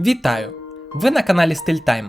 Вітаю! Ви на каналі StillTime.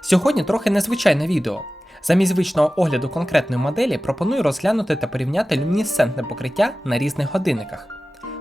Сьогодні трохи незвичайне відео. Замість звичного огляду конкретної моделі пропоную розглянути та порівняти люмінесцентне покриття на різних годинниках.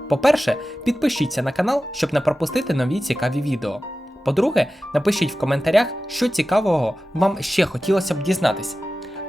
По-перше, підпишіться на канал, щоб не пропустити нові цікаві відео. По-друге, напишіть в коментарях, що цікавого вам ще хотілося б дізнатись.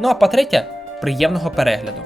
Ну а по-третє, приємного перегляду.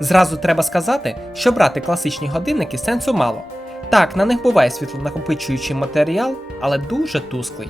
Зразу треба сказати, що брати класичні годинники сенсу мало. Так, на них буває світлонакопичуючий матеріал, але дуже тусклий.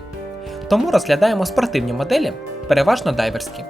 Тому розглядаємо спортивні моделі, переважно дайверські.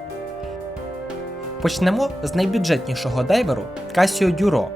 Почнемо з найбюджетнішого дайверу Casio Duro.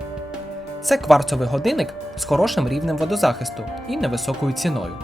Це кварцовий годинник з хорошим рівнем водозахисту і невисокою ціною.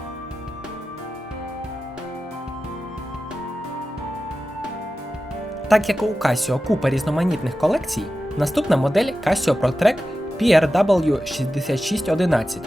Так як у Casio купа різноманітних колекцій, наступна модель Casio ProTrack PRW6611.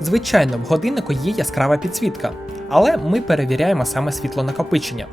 Звичайно, в годиннику є яскрава підсвітка, але ми перевіряємо саме світлонакопичення.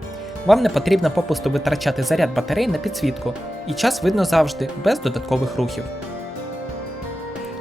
Вам не потрібно попусту витрачати заряд батарей на підсвітку, і час видно завжди, без додаткових рухів.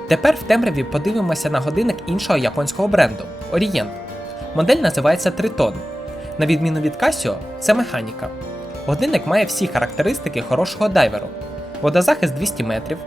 Тепер в темряві подивимося на годинник іншого японського бренду Orient. Модель називається Triton. На відміну від Casio, це механіка. Годинник має всі характеристики хорошого дайверу: водозахист 200 метрів,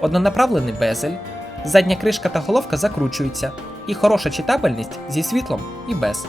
однонаправлений безель, задня кришка та головка закручуються, і хороша читабельність зі світлом і без.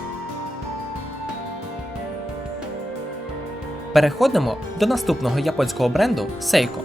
Переходимо до наступного японського бренду Seiko.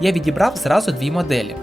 Я відібрав зразу дві моделі: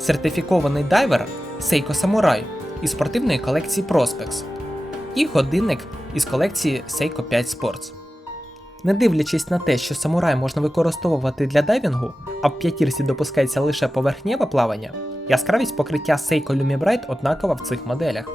сертифікований дайвер Seiko Samurai із спортивної колекції Prospex і годинник із колекції Seiko 5 Sports. Не дивлячись на те, що самурай можна використовувати для дайвінгу, а в п'ятірці допускається лише поверхневе плавання, яскравість покриття Seiko Lumibright однакова в цих моделях.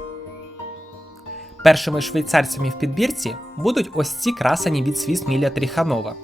Першими швейцарцями в підбірці будуть ось ці красені від Swiss Міля Тріханова.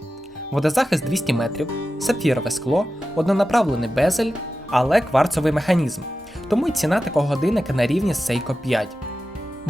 Водозахист 200 метрів, сапфірове скло, однонаправлений безель, але кварцовий механізм. Тому й ціна такого годинника на рівні Seiko 5.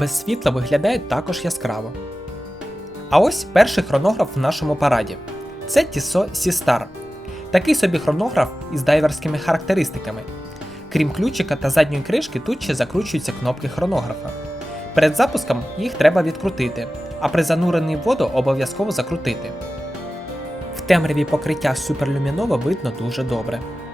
Без світла виглядають також яскраво. А ось перший хронограф в нашому параді. Це Tissot Seastar. Такий собі хронограф із дайверськими характеристиками. Крім ключика та задньої кришки, тут ще закручуються кнопки хронографа. Перед запуском їх треба відкрутити, а при зануренні в воду обов'язково закрутити. В темряві покриття суперлюмінова видно дуже добре.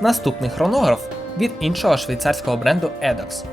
Наступний хронограф від іншого швейцарського бренду Edox.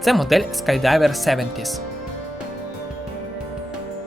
Це модель Skydiver 70s.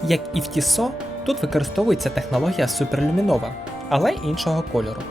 Як і в Tissot, тут використовується технологія суперлюмінова, але іншого кольору.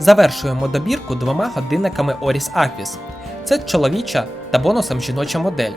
Завершуємо добірку двома годинниками Oris Aquis. Це чоловіча та бонусом жіноча модель.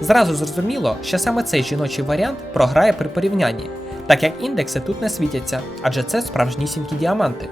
Зразу зрозуміло, що саме цей жіночий варіант програє при порівнянні, так як індекси тут не світяться, адже це справжнісінькі діаманти.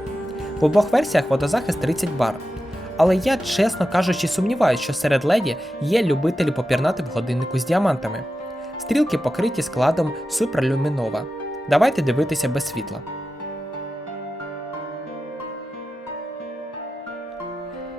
В обох версіях водозахист 30 бар. Але я, чесно кажучи, сумніваюся, що серед леді є любителі попірнати в годиннику з діамантами. Стрілки покриті складом суперлюмінова. Давайте дивитися без світла.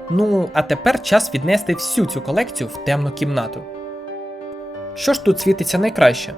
Ну, а тепер час віднести всю цю колекцію в темну кімнату. Що ж тут світиться найкраще?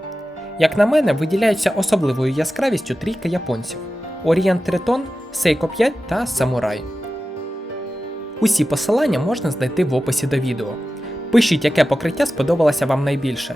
Як на мене, виділяються особливою яскравістю трійка японців: Orient Triton, Seiko 5 та Samurai. Усі посилання можна знайти в описі до відео. Пишіть, яке покриття сподобалося вам найбільше.